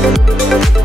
We'll be right.